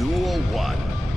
Duel 1.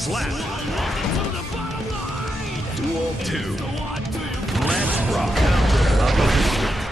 Slap. Duel 2. Let's rock.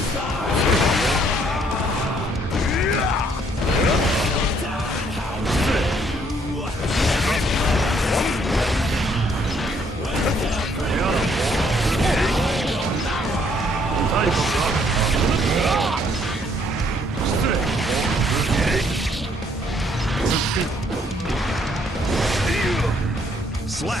Slap.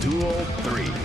Duel 3.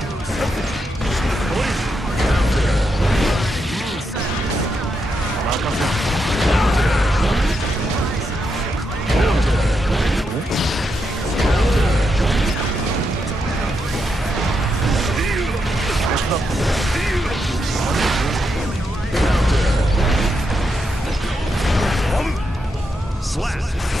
Slap.